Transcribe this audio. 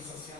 asociación